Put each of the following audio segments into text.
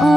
Kinh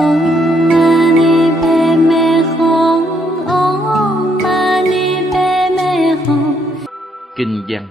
văn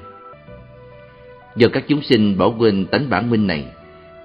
Do các chúng sinh bỏ quên tánh bản minh này,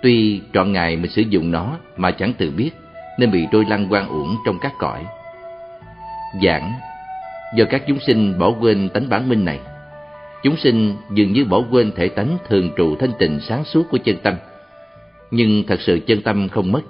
tuy trọn ngày mình sử dụng nó mà chẳng tự biết, nên bị trôi lăn quan uổng trong các cõi. Giảng Do các chúng sinh bỏ quên tánh bản minh này, chúng sinh dường như bỏ quên thể tánh thường trụ thanh tịnh sáng suốt của chân tâm. Nhưng thật sự chân tâm không mất.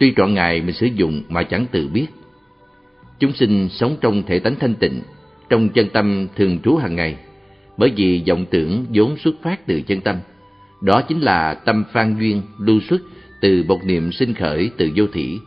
Tuy trọn ngày mình sử dụng mà chẳng tự biết. Chúng sinh sống trong thể tánh thanh tịnh, trong chân tâm thường trú hàng ngày, bởi vì vọng tưởng vốn xuất phát từ chân tâm. Đó chính là tâm phan duyên lưu xuất từ một niệm sinh khởi từ vô thủy.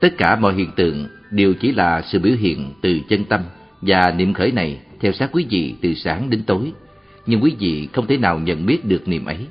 Tất cả mọi hiện tượng đều chỉ là sự biểu hiện từ chân tâm và niệm khởi này theo sát quý vị từ sáng đến tối, nhưng quý vị không thể nào nhận biết được niệm ấy.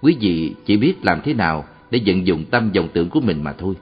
Quý vị chỉ biết làm thế nào để vận dụng tâm vọng tưởng của mình mà thôi.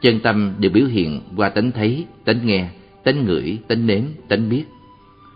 Chân tâm đều biểu hiện qua tánh thấy, tánh nghe, tánh ngửi, tánh nếm, tánh biết.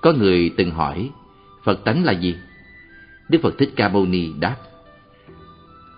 Có người từng hỏi, Phật tánh là gì? Đức Phật Thích Ca Mâu Ni đáp,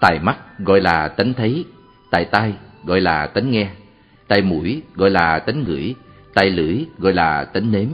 Tài mắt gọi là tánh thấy, tài tai gọi là tánh nghe, tài mũi gọi là tánh ngửi, tài lưỡi gọi là tánh nếm,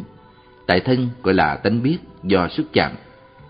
tài thân gọi là tánh biết do xúc chạm,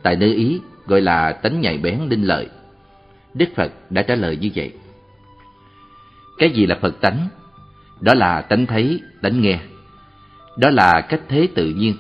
tài nơi ý gọi là tánh nhạy bén linh lợi. Đức Phật đã trả lời như vậy. Cái gì là Phật tánh? Đó là tánh thấy, tánh nghe. Đó là cách thế tự nhiên,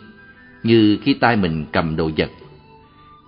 như khi tay mình cầm đồ vật.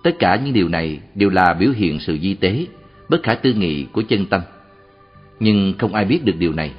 Tất cả những điều này đều là biểu hiện sự di tế, bất khả tư nghị của chân tâm. Nhưng không ai biết được điều này.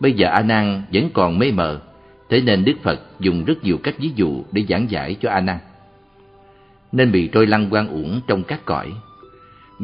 Bây giờ A Nan vẫn còn mê mờ, thế nên Đức Phật dùng rất nhiều cách ví dụ để giảng giải cho A Nan. Nên bị trôi lăn quan uổng trong các cõi.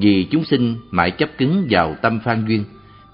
Vì chúng sinh mãi chấp cứng vào tâm phan duyên,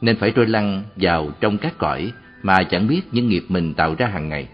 nên phải trôi lăn vào trong các cõi mà chẳng biết những nghiệp mình tạo ra hàng ngày.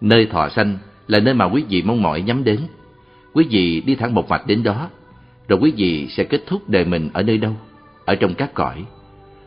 Nơi thọ sanh là nơi mà quý vị mong mỏi nhắm đến. Quý vị đi thẳng một mạch đến đó, rồi quý vị sẽ kết thúc đời mình ở nơi đâu? Ở trong các cõi.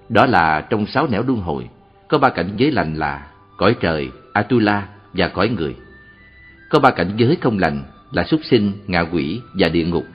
Đó là trong sáu nẻo luân hồi, có ba cảnh giới lành là cõi trời, Atula và cõi người. Có ba cảnh giới không lành là súc sinh, ngạ quỷ và địa ngục.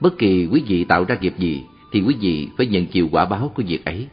Bất kỳ quý vị tạo ra nghiệp gì thì quý vị phải nhận chịu quả báo của việc ấy.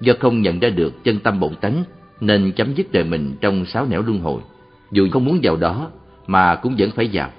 Do không nhận ra được chân tâm bổn tánh nên chấm dứt đời mình trong sáu nẻo luân hồi. Dù không muốn vào đó mà cũng vẫn phải vào.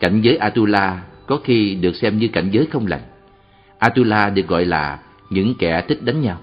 Cảnh giới Atula có khi được xem như cảnh giới không lành. Atula được gọi là những kẻ thích đánh nhau.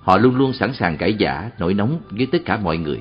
Họ luôn luôn sẵn sàng cãi giả, nổi nóng với tất cả mọi người.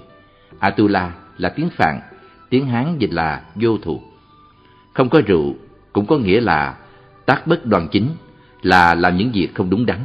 Atula là tiếng Phạn, tiếng Hán dịch là vô thù. Không có rượu cũng có nghĩa là tác bất đoàn chính, là làm những việc không đúng đắn.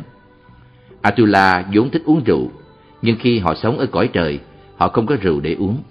Atula vốn thích uống rượu, nhưng khi họ sống ở cõi trời, họ không có rượu để uống.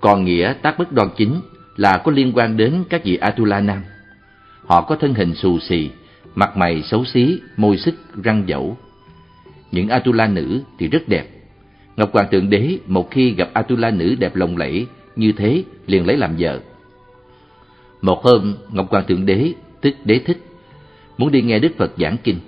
Còn nghĩa tác bất đoàn chính là có liên quan đến các vị Atula nam. Họ có thân hình xù xì, mặt mày xấu xí, môi xích, răng dẫu. Những Atula nữ thì rất đẹp. Ngọc Hoàng Thượng Đế một khi gặp Atula nữ đẹp lộng lẫy như thế liền lấy làm vợ. Một hôm, Ngọc Hoàng Thượng Đế, tức đế thích, muốn đi nghe Đức Phật giảng kinh.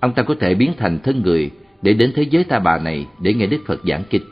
Ông ta có thể biến thành thân người để đến thế giới ta bà này để nghe Đức Phật giảng kinh.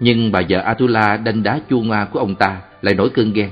Nhưng bà vợ Atula đanh đá chua ngoa của ông ta lại nổi cơn ghen.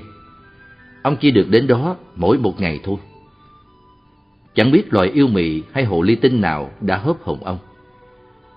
Ông chỉ được đến đó mỗi một ngày thôi. Chẳng biết loài yêu mị hay hồ ly tinh nào đã hớp hồn ông.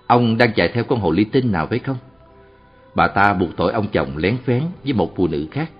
Ông đang chạy theo con hồ ly tinh nào phải không? Bà ta buộc tội ông chồng lén phén với một phụ nữ khác.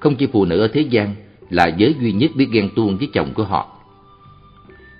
Không chỉ phụ nữ ở thế gian là giới duy nhất biết ghen tuông với chồng của họ.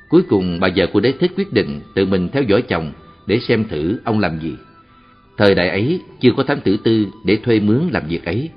Cuối cùng bà vợ của đế thích quyết định tự mình theo dõi chồng để xem thử ông làm gì. Thời đại ấy chưa có thám tử tư để thuê mướn làm việc ấy,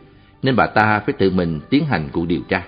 nên bà ta phải tự mình tiến hành cuộc điều tra.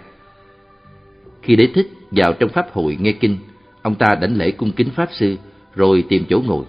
Khi đế thích vào trong pháp hội nghe kinh, ông ta đảnh lễ cung kính pháp sư rồi tìm chỗ ngồi.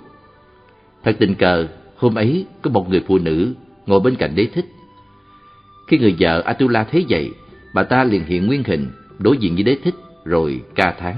Thật tình cờ, hôm ấy có một người phụ nữ ngồi bên cạnh đế thích. Khi người vợ Atula thấy vậy, bà ta liền hiện nguyên hình đối diện với đế thích rồi ca thán.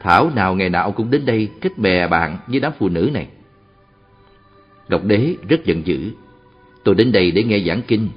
Thảo nào ngày nào cũng đến đây kết bè bạn với đám phụ nữ này. Ngọc Đế rất giận dữ. Tôi đến đây để nghe giảng kinh,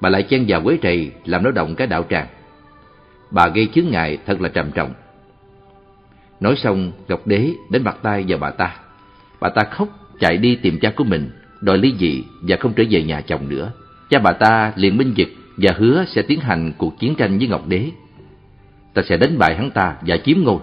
bà lại chen vào quấy rầy làm nó động cái đạo tràng. Bà gây chướng ngại thật là trầm trọng. Nói xong, Ngọc Đế đến bạc tay vào bà ta. Bà ta khóc chạy đi tìm cha của mình, đòi ly dị và không trở về nhà chồng nữa. Cha bà ta liền minh dịch và hứa sẽ tiến hành cuộc chiến tranh với Ngọc Đế. Ta sẽ đánh bại hắn ta và chiếm ngôi.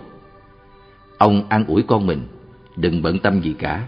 Ông an ủi con mình, đừng bận tâm gì cả.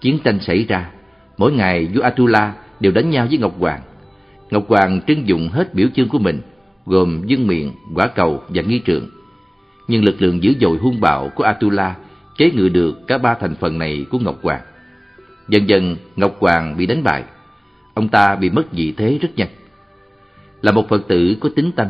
Chiến tranh xảy ra, mỗi ngày vua Atula đều đánh nhau với Ngọc Hoàng. Ngọc Hoàng trưng dụng hết biểu chương của mình, gồm dương miệng, quả cầu và nghi trượng. Nhưng lực lượng dữ dội hung bạo của Atula chế ngự được cả ba thành phần này của Ngọc Hoàng. Dần dần, Ngọc Hoàng bị đánh bại. Ông ta bị mất vị thế rất nhanh. Là một Phật tử có tính tâm,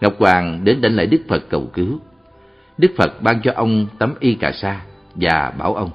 Ngọc Hoàng đến đánh lại Đức Phật cầu cứu. Đức Phật ban cho ông tấm y cà sa và bảo ông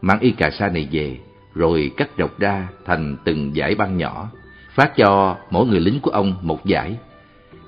mang y cà sa này về rồi cắt độc ra thành từng dải băng nhỏ, phát cho mỗi người lính của ông một dải,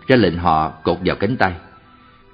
ra lệnh họ cột vào cánh tay,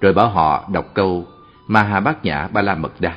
rồi bảo họ đọc câu Maha Bát Nhã Ba La Mật Đa,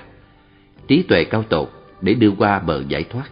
trí tuệ cao tột để đưa qua bờ giải thoát.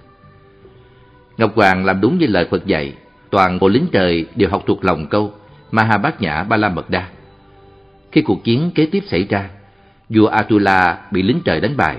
Ngọc Hoàng làm đúng như lời Phật dạy, toàn bộ lính trời đều học thuộc lòng câu Maha Bát Nhã Ba La Mật Đa. Khi cuộc chiến kế tiếp xảy ra, vua Atula bị lính trời đánh bại.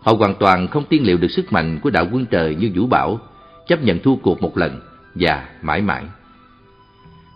Họ hoàn toàn không tiên liệu được sức mạnh của đạo quân trời như Vũ Bảo, chấp nhận thua cuộc một lần và mãi mãi.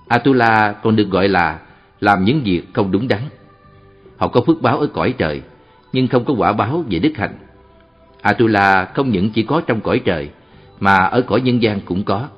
Atula còn được gọi là làm những việc không đúng đắn. Họ có phước báo ở cõi trời, nhưng không có quả báo về đức hạnh. Atula không những chỉ có trong cõi trời, mà ở cõi nhân gian cũng có.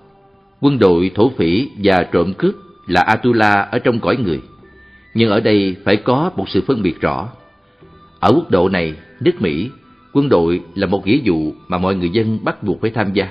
Quân đội thổ phỉ và trộm cướp là Atula ở trong cõi người. Nhưng ở đây phải có một sự phân biệt rõ. Ở quốc độ này, nước Mỹ, quân đội là một nghĩa vụ mà mọi người dân bắt buộc phải tham gia.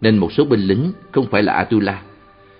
Nên một số binh lính không phải là Atula.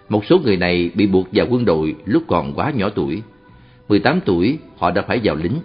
Một số người này bị buộc vào quân đội lúc còn quá nhỏ tuổi. 18 tuổi họ đã phải vào lính.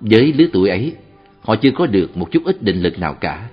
Với lứa tuổi ấy, họ chưa có được một chút ít định lực nào cả.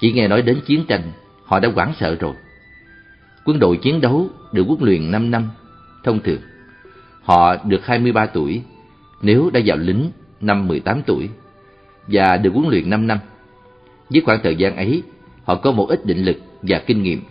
Chỉ nghe nói đến chiến tranh, họ đã hoảng sợ rồi. Quân đội chiến đấu được huấn luyện 5 năm, thông thường. Họ được 23 tuổi, nếu đã vào lính năm 18 tuổi, và được huấn luyện 5 năm. Với khoảng thời gian ấy, họ có một ít định lực và kinh nghiệm.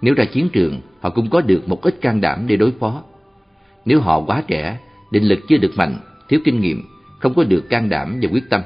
Nếu ra chiến trường, họ cũng có được một ít can đảm để đối phó. Nếu họ quá trẻ, định lực chưa được mạnh, thiếu kinh nghiệm, không có được can đảm và quyết tâm.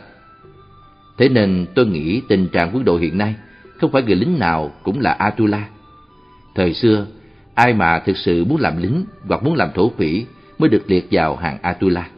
Thế nên tôi nghĩ tình trạng quân đội hiện nay không phải người lính nào cũng là Atula. Thời xưa, ai mà thực sự muốn làm lính hoặc muốn làm thổ phỉ mới được liệt vào hàng Atula.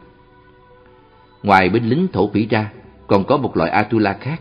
Ngoài binh lính thổ phỉ ra, còn có một loại Atula khác.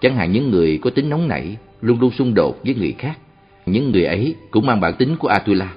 Chẳng hạn những người có tính nóng nảy, luôn luôn xung đột với người khác. Những người ấy cũng mang bản tính của Atula.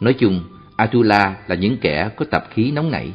Nói chung, Atula là những kẻ có tập khí nóng nảy.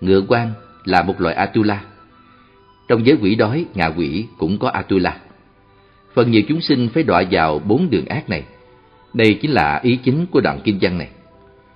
Ngựa quan là một loại Atula. Trong giới quỷ đói, ngạ quỷ cũng có Atula. Phần nhiều chúng sinh phải đọa vào bốn đường ác này. Đây chính là ý chính của đoạn kinh văn này.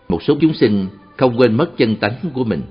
Một số chúng sinh không quên mất chân tánh của mình,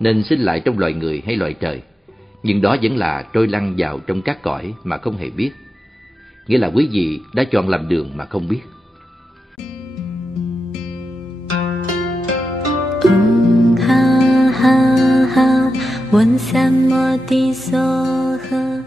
nên sinh lại trong loài người hay loài trời. Nhưng đó vẫn là trôi lăn vào trong các cõi mà không hề biết. Nghĩa là quý vị đã chọn làm đường mà không biết. 嗡三摩帝梭诃